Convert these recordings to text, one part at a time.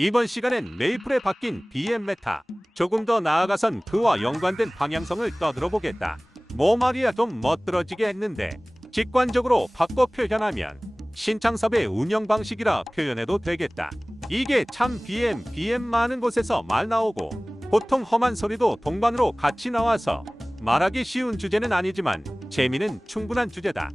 이번 시간엔 메이플에 바뀐 BM 메타 조금 더 나아가선 그와 연관된 방향성을 떠들어 보겠다. 뭐 말이야 좀 멋들어지게 했는데 직관적으로 바꿔 표현하면 신창섭의 운영 방식이라 표현해도 되겠다. 이게 참 BM BM 많은 곳에서 말 나오고 보통 험한 소리도 동반으로 같이 나와서 말하기 쉬운 주제는 아니지만 재미는 충분한 주제다.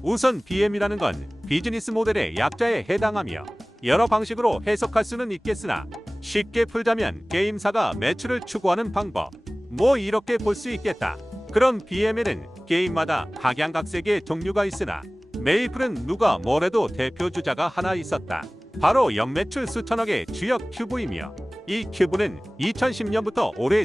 우선 BM이라는 건 비즈니스 모델의 약자에 해당하며 여러 방식으로 해석할 수는 있겠으나 쉽게 풀자면 게임사가 매출을 추구하는 방법 뭐 이렇게 볼 수 있겠다. 그럼 BM에는 게임마다 각양각색의 종류가 있으나 메이플은 누가 뭐래도 대표 주자가 하나 있었다. 바로 연매출 수천억의 주역 큐브이며 이 큐브는 2010년부터 올해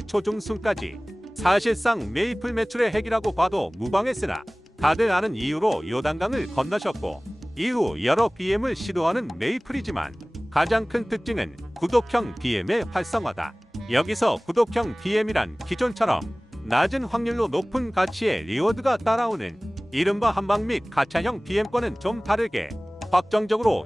초중순까지 사실상 메이플 매출의 핵이라고 봐도 무방했으나 다들 아는 이유로 요단강을 건너셨고 이후 여러 BM을 시도하는 메이플이지만 가장 큰 특징은 구독형 BM의 활성화다. 여기서 구독형 BM이란 기존처럼 낮은 확률로 높은 가치의 리워드가 따라오는 이른바 한방 및 가차형 BM과는 좀 다르게 확정적으로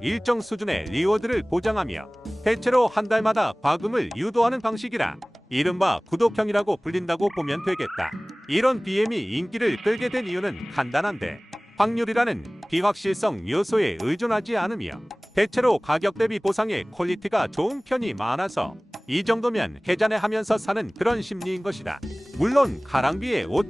일정 수준의 리워드를 보장하며 대체로 한 달마다 과금을 유도하는 방식이라 이른바 구독형이라고 불린다고 보면 되겠다. 이런 BM이 인기를 끌게 된 이유는 간단한데 확률이라는 비확실성 요소에 의존하지 않으며 대체로 가격 대비 보상의 퀄리티가 좋은 편이 많아서 이 정도면 해자내 하면서 사는 그런 심리인 것이다. 물론 가랑비에 옷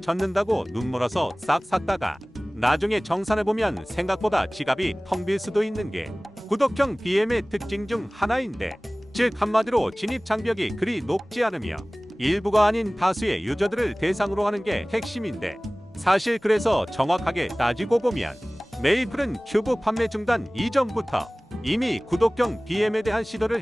젖는다고 눈물어서 싹 샀다가 나중에 정산해보면 생각보다 지갑이 텅 빌 수도 있는 게 구독형 BM의 특징 중 하나인데 즉 한마디로 진입 장벽이 그리 높지 않으며 일부가 아닌 다수의 유저들을 대상으로 하는 게 핵심인데 사실 그래서 정확하게 따지고 보면 메이플은 큐브 판매 중단 이전부터 이미 구독형 BM에 대한 시도를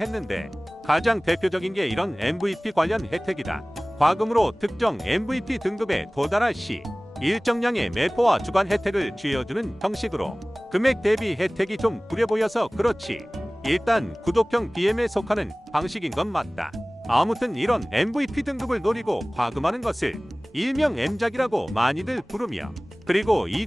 했는데 가장 대표적인 게 이런 MVP 관련 혜택이다. 과금으로 특정 MVP 등급에 도달할 시 일정량의 매포와 주간 혜택을 쥐어주는 형식으로 금액 대비 혜택이 좀 부려 보여서 그렇지. 일단 구독형 BM에 속하는 방식인 건 맞다. 아무튼 이런 MVP 등급을 노리고 과금하는 것을 일명 M작이라고 많이들 부르며 그리고 이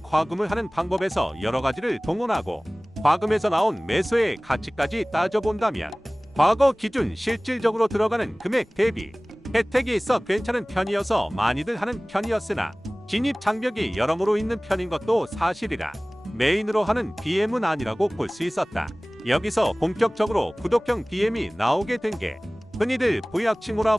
과금을 하는 방법에서 여러 가지를 동원하고 과금에서 나온 매수의 가치까지 따져본다면 과거 기준 실질적으로 들어가는 금액 대비 혜택이 있어 괜찮은 편이어서 많이들 하는 편이었으나 진입 장벽이 여러모로 있는 편인 것도 사실이라 메인으로 하는 BM은 아니라고 볼 수 있었다. 여기서 본격적으로 구독형 BM이 나오게 된 게 흔히들 부약칭호라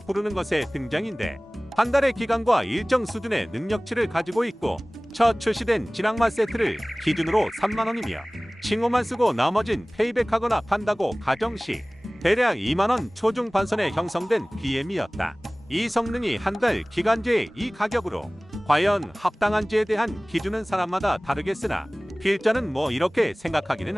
부르는 것의 등장인데 한 달의 기간과 일정 수준의 능력치를 가지고 있고 첫 출시된 진앙마 세트를 기준으로 3만 원이며 칭호만 쓰고 나머진 페이백하거나 판다고 가정 시 대략 2만 원 초중 반선에 형성된 BM이었다. 이 성능이 한 달 기간제의 이 가격으로 과연 합당한지에 대한 기준은 사람마다 다르겠으나 필자는 뭐 이렇게 생각하기는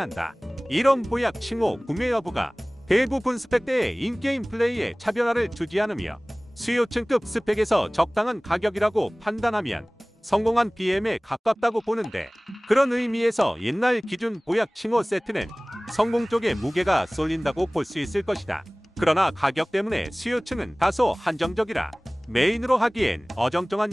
한다. 이런 보약 칭호 구매 여부가 대부분 스펙대의 인게임 플레이에 차별화를 주지 않으며 수요층급 스펙에서 적당한 가격이라고 판단하면 성공한 BM에 가깝다고 보는데 그런 의미에서 옛날 기준 보약 칭호 세트는 성공 쪽에 무게가 쏠린다고 볼 수 있을 것이다. 그러나 가격 때문에 수요층은 다소 한정적이라 메인으로 하기엔 어정쩡한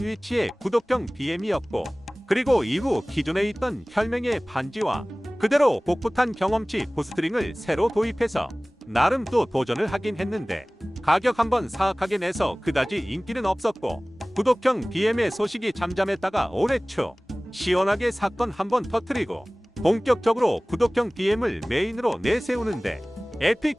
위치의 구독형 BM이었고 그리고 이후 기존에 있던 혈맹의 반지와 그대로 복붙한 경험치 부스트링을 새로 도입해서 나름 또 도전을 하긴 했는데 가격 한번 사악하게 내서 그다지 인기는 없었고 구독형 BM의 소식이 잠잠했다가 올해 초 시원하게 사건 한번 터트리고 본격적으로 구독형 BM을 메인으로 내세우는데 에픽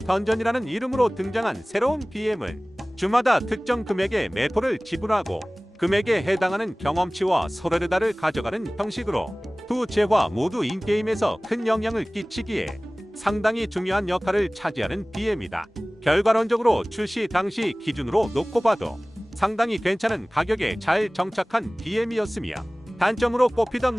던전이라는 이름으로 등장한 새로운 BM은 주마다 특정 금액의 매포를 지불하고 금액에 해당하는 경험치와 소레르다를 가져가는 형식으로 두 재화 모두 인게임에서 큰 영향을 끼치기에 상당히 중요한 역할을 차지하는 BM이다. 결과론적으로 출시 당시 기준으로 놓고 봐도 상당히 괜찮은 가격에 잘 정착한 BM이었으며 단점으로 꼽히던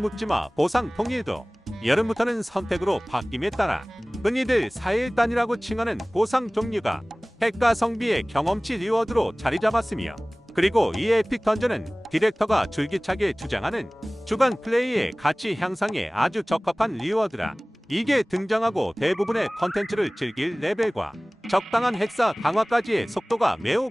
묻지마 보상 통일도 여름부터는 선택으로 바뀜에 따라 흔히들 4일단이라고 칭하는 보상 종류가 핵과 성비의 경험치 리워드로 자리 잡았으며 그리고 이 에픽 던전은 디렉터가 줄기차게 주장하는 주간 플레이의 가치 향상에 아주 적합한 리워드라 이게 등장하고 대부분의 컨텐츠를 즐길 레벨과 적당한 핵사 강화까지의 속도가 매우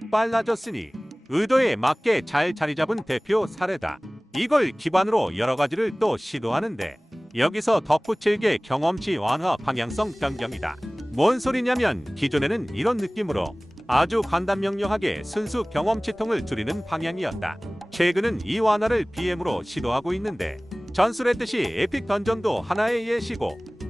빨라졌으니 의도에 맞게 잘 자리 잡은 대표 사례다. 이걸 기반으로 여러 가지를 또 시도하는데 여기서 덧붙일 게 경험치 완화 방향성 변경이다. 뭔 소리냐면 기존에는 이런 느낌으로 아주 간단명료하게 순수 경험치통을 줄이는 방향이었다. 최근은 이 완화를 BM으로 시도하고 있는데 전술했듯이 에픽 던전도 하나의 예시고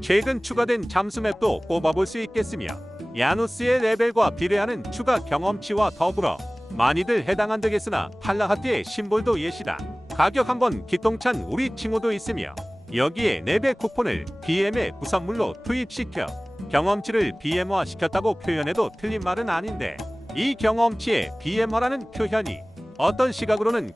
최근 추가된 잠수맵도 꼽아볼 수 있겠으며 야누스의 레벨과 비례하는 추가 경험치와 더불어 많이들 해당 안 되겠으나 팔라하트의 심볼도 예시다. 가격 한번 기똥찬 우리 칭호도 있으며 여기에 4배 쿠폰을 BM의 부산물로 투입시켜 경험치를 BM화 시켰다고 표현해도 틀린 말은 아닌데 이 경험치에 BM화라는 표현이 어떤 시각으로는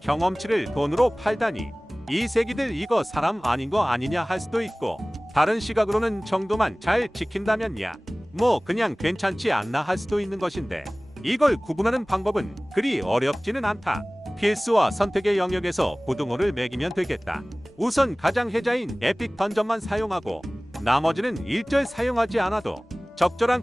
경험치를 돈으로 팔다니 이 새끼들 이거 사람 아닌 거 아니냐 할 수도 있고 다른 시각으로는 정도만 잘 지킨다면야 뭐 그냥 괜찮지 않나 할 수도 있는 것인데 이걸 구분하는 방법은 그리 어렵지는 않다. 필수와 선택의 영역에서 부등호를 매기면 되겠다. 우선 가장 혜자인 에픽 던전만 사용하고 나머지는 일절 사용하지 않아도 적절한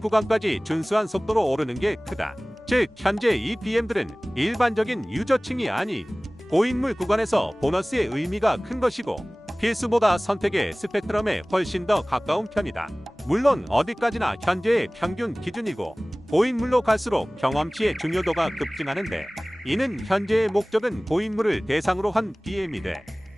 구간까지 준수한 속도로 오르는 게 크다. 즉 현재 이 BM들은 일반적인 유저층이 아닌 고인물 구간에서 보너스의 의미가 큰 것이고 필수보다 선택의 스펙트럼에 훨씬 더 가까운 편이다. 물론 어디까지나 현재의 평균 기준이고 고인물로 갈수록 경험치의 중요도가 급증하는데 이는 현재의 목적은 고인물을 대상으로 한 BM이 돼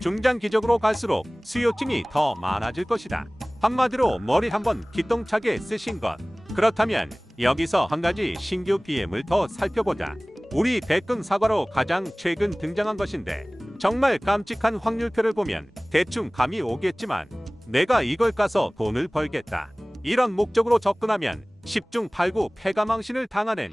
중장기적으로 갈수록 수요층이 더 많아질 것이다. 한마디로 머리 한번 기똥차게 쓰신 것. 그렇다면 여기서 한 가지 신규 BM을 더 살펴보자. 우리 백금 사과로 가장 최근 등장한 것인데 정말 깜찍한 확률표를 보면 대충 감이 오겠지만 내가 이걸 까서 돈을 벌겠다. 이런 목적으로 접근하면 10중 8구 패가망신을 당하는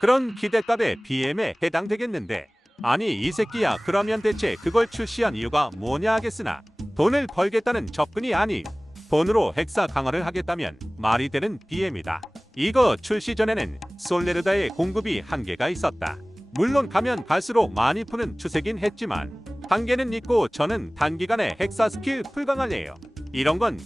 그런 기대값의 BM에 해당되겠는데 아니 이 새끼야 그러면 대체 그걸 출시한 이유가 뭐냐 하겠으나 돈을 벌겠다는 접근이 아니 돈으로 핵사 강화를 하겠다면 말이 되는 BM이다. 이거 출시 전에는 솔레르다의 공급이 한계가 있었다. 물론 가면 갈수록 많이 푸는 추세긴 했지만 한계는 있고 저는 단기간에 핵사 스킬 풀강할래요. 이런 건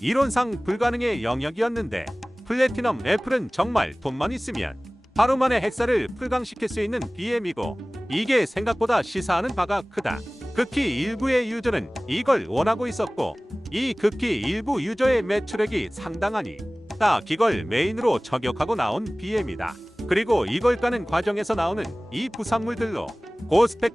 이론상 불가능의 영역이었는데 플래티넘 애플은 정말 돈만 있으면 하루 만에 핵사를 풀강시킬 수 있는 BM이고 이게 생각보다 시사하는 바가 크다. 극히 일부의 유저는 이걸 원하고 있었고 이 극히 일부 유저의 매출액이 상당하니 딱 이걸 메인으로 저격하고 나온 BM이다. 그리고 이걸 까는 과정에서 나오는 이 부산물들로 고스펙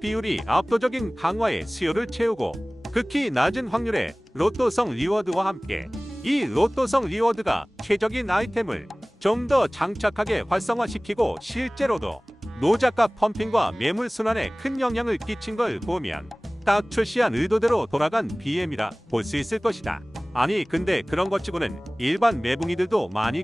비율이 압도적인 강화의 수요를 채우고 극히 낮은 확률의 로또성 리워드와 함께 이 로또성 리워드가 최적인 아이템을 좀 더 장착하게 활성화시키고 실제로도 노작가 펌핑과 매물 순환에 큰 영향을 끼친 걸 보면 딱 출시한 의도대로 돌아간 BM이라 볼 수 있을 것이다. 아니 근데 그런 것 치고는 일반 매붕이들도 많이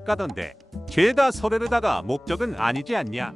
까던데 죄다 소레르다가 목적은 아니지 않냐?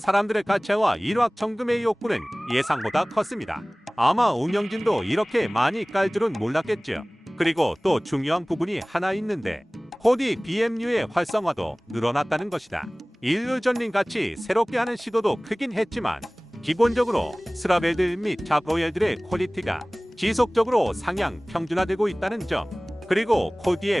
사람들의 가치와 일확천금의 욕구는 예상보다 컸습니다. 아마 운영진도 이렇게 많이 깔 줄은 몰랐겠죠. 그리고 또 중요한 부분이 하나 있는데 코디 BMU의 활성화도 늘어났다는 것이다. 일루전님 같이 새롭게 하는 시도도 크긴 했지만 기본적으로 스라벨들 및 자브로엘들의 퀄리티가 지속적으로 상향 평준화되고 있다는 점 그리고 코디에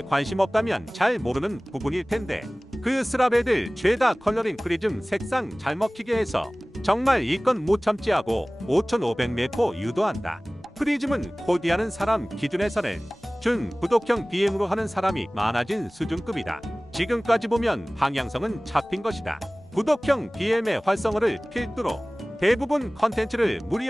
관심 없다면 잘 모르는 부분일 텐데 그 스라벨들 죄다 컬러링 프리즘 색상 잘 먹히게 해서 정말 이 건 못 참지 하고 5500메포 유도한다. 프리즘은 코디하는 사람 기준에서는 준 구독형 BM으로 하는 사람이 많아진 수준급이다. 지금까지 보면 방향성은 잡힌 것이다. 구독형 BM의 활성화를 필두로 대부분 컨텐츠를 무리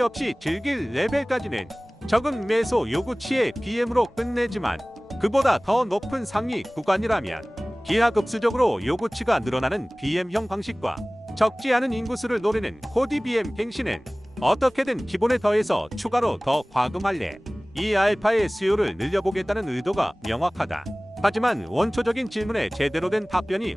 없이 즐길 레벨까지는 적은 매소 요구치의 BM으로 끝내지만 그보다 더 높은 상위 구간이라면 기하급수적으로 요구치가 늘어나는 BM형 방식과 적지 않은 인구수를 노리는 코디 BM 갱신은 어떻게든 기본에 더해서 추가로 더 과금할래 이 알파의 수요를 늘려보겠다는 의도가 명확하다. 하지만 원초적인 질문에 제대로 된 답변이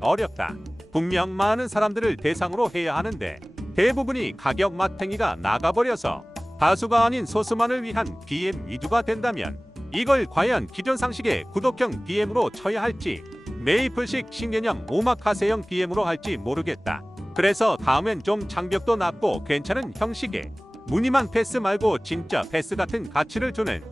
어렵다. 분명 많은 사람들을 대상으로 해야 하는데 대부분이 가격 마탱이가 나가버려서 다수가 아닌 소수만을 위한 BM 위주가 된다면 이걸 과연 기존 상식의 구독형 BM으로 쳐야 할지 메이플식 신개념 오마카세형 BM으로 할지 모르겠다. 그래서 다음엔 좀 장벽도 낮고 괜찮은 형식의 무늬만 패스 말고 진짜 패스 같은 가치를 주는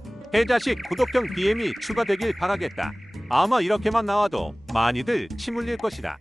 해자식 구독형 BM이 추가되길 바라겠다. 아마 이렇게만 나와도 많이들 침 흘릴 것이다.